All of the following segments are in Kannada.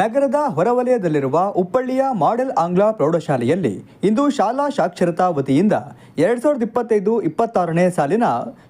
ನಗರದ ಹೊರವಲಯದಲ್ಲಿರುವ ಉಪ್ಪಳ್ಳಿಯ ಮಾಡೆಲ್ ಆಂಗ್ಲ ಪ್ರೌಢಶಾಲೆಯಲ್ಲಿ ಇಂದು ಶಾಲಾ ಸಾಕ್ಷರತಾ ವತಿಯಿಂದ ಎರಡ್ ಸಾವಿರದ ಇಪ್ಪತ್ತೈದು ಇಪ್ಪತ್ತಾರನೇ ಸಾಲಿನ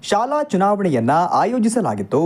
ಶಾಲಾ ಚುನಾವಣೆಯನ್ನ ಆಯೋಜಿಸಲಾಗಿತ್ತು.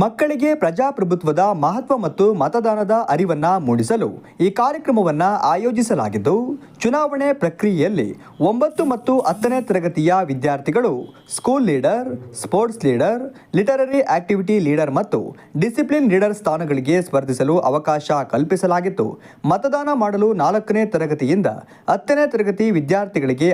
ಮಕ್ಕಳಿಗೆ ಪ್ರಜಾಪ್ರಭುತ್ವದ ಮಹತ್ವ ಮತ್ತು ಮತದಾನದ ಅರಿವನ್ನ ಮೂಡಿಸಲು ಈ ಕಾರ್ಯಕ್ರಮವನ್ನ ಆಯೋಜಿಸಲಾಗಿದ್ದು, ಚುನಾವಣೆ ಪ್ರಕ್ರಿಯೆಯಲ್ಲಿ ಒಂಬತ್ತು ಮತ್ತು ಹತ್ತನೇ ತರಗತಿಯ ವಿದ್ಯಾರ್ಥಿಗಳು school leader sports leader literary activity leader ಮತ್ತು ಡಿಸಿಪ್ಲಿನ್ ಲೀಡರ್ ಸ್ಥಾನಗಳಿಗೆ ಸ್ಪರ್ಧಿಸಲು ಅವಕಾಶ ಕಲ್ಪಿಸಲಾಗಿತ್ತು. ಮತದಾನ ಮಾಡಲು ನಾಲ್ಕನೇ ತರಗತಿಯಿಂದ ಹತ್ತನೇ ತರಗತಿ ವಿದ್ಯಾರ್ಥಿಗಳಿಗೆ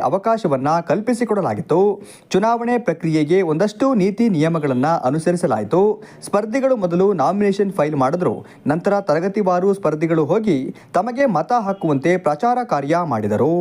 ಅವಕಾಶವನ್ನ ಕಲ್ಪಿಸಿಕೊಡಲಾಗಿತ್ತು. ಚುನಾವಣೆ ಪ್ರಕ್ರಿಯೆಗೆ ಒಂದಷ್ಟು ನೀತಿ ನಿಯಮಗಳನ್ನು ಅನುಸರಿಸಲಾಯಿತು. ಸ್ಪರ್ಧಿಗಳು ಮೊದಲು ನಾಮಿನೇಷನ್ ಫೈಲ್ ಮಾಡಿದ್ರು. ನಂತರ ತರಗತಿವಾರು ಸ್ಪರ್ಧಿಗಳು ಹೋಗಿ ತಮಗೆ ಮತ ಹಾಕುವಂತೆ ಪ್ರಚಾರ ಕಾರ್ಯ ಮಾಡಿದರು.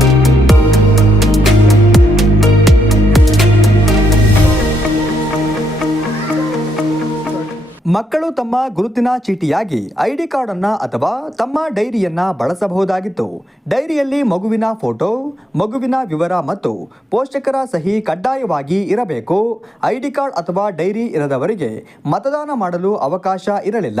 ಮಕ್ಕಳು ತಮ್ಮ ಗುರುತಿನ ಚೀಟಿಯಾಗಿ ಐಡಿ ಕಾರ್ಡ್ ಅನ್ನ ಅಥವಾ ತಮ್ಮ ಡೈರಿಯನ್ನ ಬಳಸಬಹುದಾಗಿತ್ತು. ಡೈರಿಯಲ್ಲಿ ಮಗುವಿನ ಫೋಟೋ, ಮಗುವಿನ ವಿವರ ಮತ್ತು ಪೋಷಕರ ಸಹಿ ಕಡ್ಡಾಯವಾಗಿ ಇರಬೇಕು. ಐಡಿ ಕಾರ್ಡ್ ಅಥವಾ ಡೈರಿ ಇರದವರಿಗೆ ಮತದಾನ ಮಾಡಲು ಅವಕಾಶ ಇರಲಿಲ್ಲ.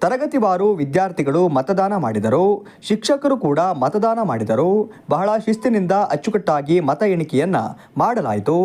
ತರಗತಿವಾರು ವಿದ್ಯಾರ್ಥಿಗಳು ಮತದಾನ ಮಾಡಿದರು. ಶಿಕ್ಷಕರು ಕೂಡ ಮತದಾನ ಮಾಡಿದರು. ಬಹಳ ಶಿಸ್ತಿನಿಂದ ಅಚ್ಚುಕಟ್ಟಾಗಿ ಮತ ಎಣಿಕೆಯನ್ನ ಮಾಡಲಾಯಿತು.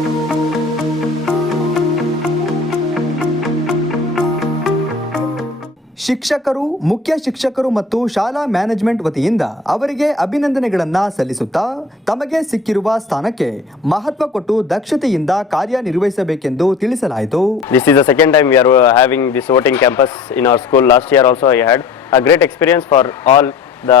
ಶಿಕ್ಷಕರು ಮುಖ್ಯ ಶಿಕ್ಷಕರು ಮತ್ತು ಶಾಲಾ ಮ್ಯಾನೇಜ್ಮೆಂಟ್ ವತಿಯಿಂದ ಅವರಿಗೆ ಅಭಿನಂದನೆಗಳನ್ನು ಸಲ್ಲಿಸುತ್ತಾ ತಮಗೆ ಸಿಕ್ಕಿರುವ ಸ್ಥಾನಕ್ಕೆ ಮಹತ್ವ ಕೊಟ್ಟು ದಕ್ಷತೆಯಿಂದ ಕಾರ್ಯನಿರ್ವಹಿಸಬೇಕೆಂದು ತಿಳಿಸಲಾಯಿತು This is the second time we are having having this voting campus in our school. Last year also I had a great experience for all the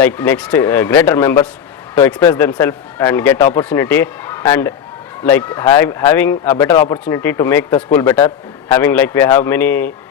like next members members to express themselves and get opportunity and like have, having a better opportunity to make the school better. Having like we have many uh,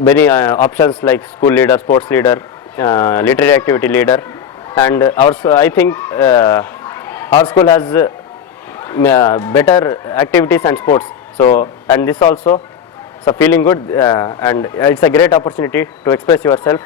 many uh, options like school leader, sports leader, uh, literary activity leader, and our I think uh, our school has uh, uh, better activities and sports. So and this also, so feeling good uh, and it's a great opportunity to express yourself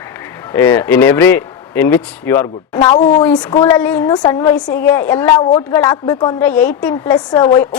uh, in every in which you are good. ನಾವು ಈ ಸ್ಕೂಲಲ್ಲಿ ಇನ್ನೂ ಸಣ್ಣ ವಯಸ್ಸಿಗೆ ಎಲ್ಲ ವೋಟ್ಗಳು ಹಾಕಬೇಕು ಅಂದರೆ ಏಯ್ಟೀನ್ ಪ್ಲಸ್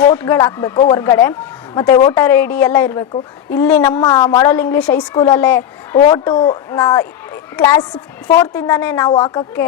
ವೋಟ್ಗಳು ಹಾಕಬೇಕು ಹೊರ್ಗಡೆ ಮತ್ತು ವೋಟರ್ ಐ ಡಿ ಎಲ್ಲ ಇರಬೇಕು. ಇಲ್ಲಿ ನಮ್ಮ ಮಾಡಲ್ ಇಂಗ್ಲೀಷ್ ಹೈಸ್ಕೂಲಲ್ಲೇ ಓಟು ನಾ ಕ್ಲಾಸ್ ಫೋರ್ತಿಂದನೇ ನಾವು ಹಾಕೋಕ್ಕೆ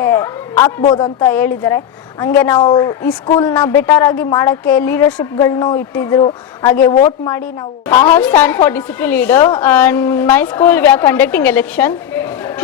ಹಾಕ್ಬೋದು ಅಂತ ಹೇಳಿದ್ದಾರೆ. ಹಂಗೆ ನಾವು ಈ ಸ್ಕೂಲ್ನ ಬೆಟರಾಗಿ ಮಾಡೋಕ್ಕೆ ಲೀಡರ್ಶಿಪ್ಗಳನ್ನೂ ಇಟ್ಟಿದ್ರು. ಹಾಗೆ ವೋಟ್ ಮಾಡಿ ನಾವು I have stand for discipline leader and my school we are conducting election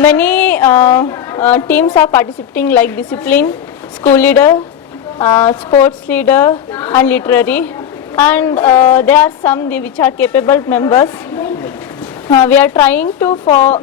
many teams are participating like discipline school leader sports leader and literary and uh, there are some which are capable members. Uh, we are trying to for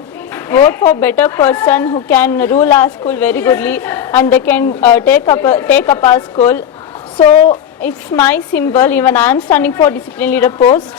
vote for better person who can rule our school very goodly and they can uh, take up take up our school. So it's my symbol. Even I am standing for discipline leader post.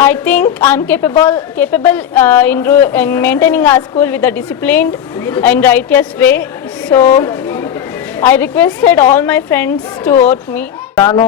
I think I'm capable capable uh, in in maintaining our school with a disciplined and righteous way. So I requested all my friends to vote me. ನಾನು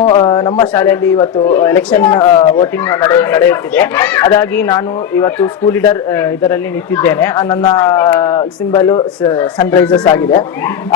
ನಮ್ಮ ಶಾಲೆಯಲ್ಲಿ ಇವತ್ತು ಎಲೆಕ್ಷನ್ ವೋಟಿಂಗ್ ನಡೆ, ನಡೆಯುತ್ತಿದೆ. ಅದಾಗಿ ನಾನು ಇವತ್ತು ಸ್ಕೂಲ್ ಲೀಡರ್ ಇದರಲ್ಲಿ ನಿಂತಿದ್ದೇನೆ. ನನ್ನ ಸಿಂಬಲ್ ಸನ್ರೈಸರ್ಸ್ ಆಗಿದೆ.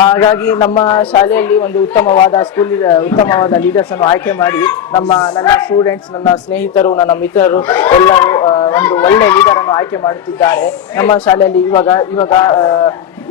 ಹಾಗಾಗಿ ನಮ್ಮ ಶಾಲೆಯಲ್ಲಿ ಒಂದು ಉತ್ತಮವಾದ ಸ್ಕೂಲ್ ಉತ್ತಮವಾದ ಲೀಡರ್ಸ್ ಅನ್ನು ಆಯ್ಕೆ ಮಾಡಿ ನಮ್ಮ, ನನ್ನ ಸ್ಟೂಡೆಂಟ್ಸ್ ನನ್ನ ಸ್ನೇಹಿತರು, ನನ್ನ ಮಿತ್ರರು ಎಲ್ಲರೂ ಒಂದು ಒಳ್ಳೆ ಲೀಡರ್ ಅನ್ನು ಆಯ್ಕೆ ಮಾಡುತ್ತಿದ್ದಾರೆ. ನಮ್ಮ ಶಾಲೆಯಲ್ಲಿ ಇವಾಗ ಇವಾಗ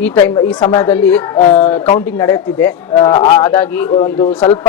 ಈ ಟೈಮ್ ಈ ಸಮಯದಲ್ಲಿ ಕೌಂಟಿಂಗ್ ನಡೆಯುತ್ತಿದೆ. ಅದಾಗಿ ಒಂದು ಸ್ವಲ್ಪ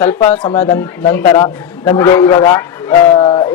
ಸ್ವಲ್ಪ ಸಮಯದ ನಂತರ ನಮಗೆ ಇವಾಗ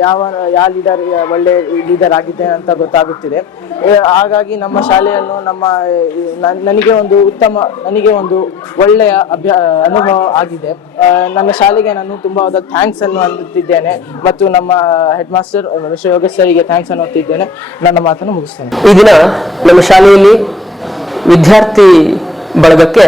ಯಾವ ಯಾವ ಲೀಡರ್ ಒಳ್ಳೆ ಲೀಡರ್ ಆಗಿದೆ ಅಂತ ಗೊತ್ತಾಗುತ್ತಿದೆ. ಹಾಗಾಗಿ ನಮ್ಮ ಶಾಲೆಯನ್ನು ನಮ್ಮ ನನಗೆ ಒಂದು ಉತ್ತಮ, ನನಗೆ ಒಂದು ಒಳ್ಳೆಯ ಅಭ್ಯಾ, ಅನುಭವ ಆಗಿದೆ. ನನ್ನ ಶಾಲೆಗೆ ನಾನು ತುಂಬಾದ ಥ್ಯಾಂಕ್ಸ್ ಅನ್ನು ಅನ್ನುತ್ತಿದ್ದೇನೆ ಮತ್ತು ನಮ್ಮ ಹೆಡ್ ಮಾಸ್ಟರ್ ಯೋಗೇಶ್ ಸರಿಗೆ ಥ್ಯಾಂಕ್ಸ್ ಅನ್ನುತ್ತಿದ್ದೇನೆ ನನ್ನ ಮಾತನ್ನು ಮುಗಿಸ್ತೇನೆ. ಈ ದಿನ ನಮ್ಮ ಶಾಲೆಯಲ್ಲಿ ವಿದ್ಯಾರ್ಥಿ ಬಳಗಕ್ಕೆ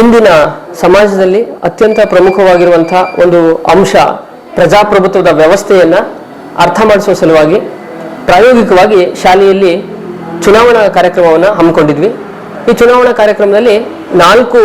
ಇಂದಿನ ಸಮಾಜದಲ್ಲಿ ಅತ್ಯಂತ ಪ್ರಮುಖವಾಗಿರುವಂಥ ಒಂದು ಅಂಶ ಪ್ರಜಾಪ್ರಭುತ್ವದ ವ್ಯವಸ್ಥೆಯನ್ನು ಅರ್ಥ ಮಾಡಿಸುವ ಸಲುವಾಗಿ ಪ್ರಾಯೋಗಿಕವಾಗಿ ಶಾಲೆಯಲ್ಲಿ ಚುನಾವಣಾ ಕಾರ್ಯಕ್ರಮವನ್ನು ಹಮ್ಮಿಕೊಂಡಿದ್ವಿ. ಈ ಚುನಾವಣಾ ಕಾರ್ಯಕ್ರಮದಲ್ಲಿ ನಾಲ್ಕು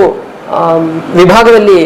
ವಿಭಾಗದಲ್ಲಿ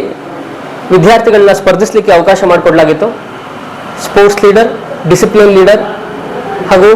ವಿದ್ಯಾರ್ಥಿಗಳನ್ನ ಸ್ಪರ್ಧಿಸಲಿಕ್ಕೆ ಅವಕಾಶ ಮಾಡಿಕೊಡಲಾಗಿತ್ತು. ಸ್ಪೋರ್ಟ್ಸ್ ಲೀಡರ್, ಡಿಸಿಪ್ಲಿನ್ ಲೀಡರ್ ಹಾಗೂ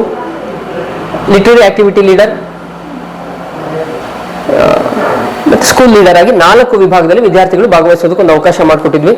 literary activity leader. School leader ಆಗಿ ನಾಲ್ಕು ವಿಭಾಗದಲ್ಲಿ ವಿದ್ಯಾರ್ಥಿಗಳು ಭಾಗವಹಿಸೋದಕ್ಕೆ ಒಂದು ಅವಕಾಶ ಮಾಡಿಕೊಟ್ಟಿದ್ವಿ.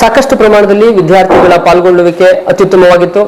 ಸಾಕಷ್ಟು ಪ್ರಮಾಣದಲ್ಲಿ ವಿದ್ಯಾರ್ಥಿಗಳ ಪಾಲ್ಗೊಳ್ಳುವಿಕೆ ಅತ್ಯುತ್ತಮವಾಗಿತ್ತು.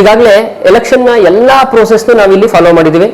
ಈಗಾಗಲೇ ಎಲೆಕ್ಷನ್ನ ಎಲ್ಲ ಪ್ರೋಸೆಸ್ನ ನಾವಿಲ್ಲಿ ಫಾಲೋ ಮಾಡಿದ್ದೀವಿ.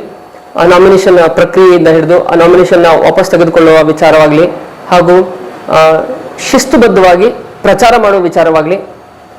ಆ ನಾಮಿನೇಷನ್ ಪ್ರಕ್ರಿಯೆಯಿಂದ ಹಿಡಿದು ಆ ನಾಮಿನೇಷನ್ನ ವಾಪಸ್ ತೆಗೆದುಕೊಳ್ಳುವ ವಿಚಾರವಾಗಲಿ ಹಾಗೂ ಶಿಸ್ತುಬದ್ಧವಾಗಿ ಪ್ರಚಾರ ಮಾಡುವ ವಿಚಾರವಾಗಲಿ,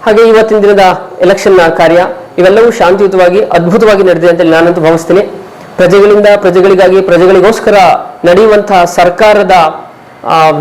ಹಾಗೆ ಇವತ್ತಿನ ದಿನದ ಎಲೆಕ್ಷನ್ನ ಕಾರ್ಯ ಇವೆಲ್ಲವೂ ಶಾಂತಿಯುತವಾಗಿ, ಅದ್ಭುತವಾಗಿ ನಡೆದಿದೆ ಅಂತ ನಾನಂತೂ ಭಾವಿಸ್ತೀನಿ. ಪ್ರಜೆಗಳಿಂದ ಪ್ರಜೆಗಳಿಗಾಗಿ ಪ್ರಜೆಗಳಿಗೋಸ್ಕರ ನಡೆಯುವಂತಹ ಸರ್ಕಾರದ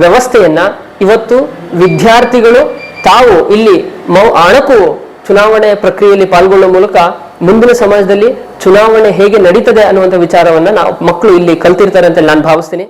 ವ್ಯವಸ್ಥೆಯನ್ನ ಇವತ್ತು ವಿದ್ಯಾರ್ಥಿಗಳು ತಾವು ಇಲ್ಲಿ ಮೌ, ಅಣಕು ಚುನಾವಣೆ ಪ್ರಕ್ರಿಯೆಯಲ್ಲಿ ಪಾಲ್ಗೊಳ್ಳುವ ಮೂಲಕ ಮುಂದಿನ ಸಮಾಜದಲ್ಲಿ ಚುನಾವಣೆ ಹೇಗೆ ನಡೀತದೆ ಅನ್ನುವಂಥ ವಿಚಾರವನ್ನ ನಾವು ಮಕ್ಕಳು ಇಲ್ಲಿ ಕಲ್ತಿರ್ತಾರೆ ಅಂತ ನಾನು ಭಾವಿಸ್ತೀನಿ.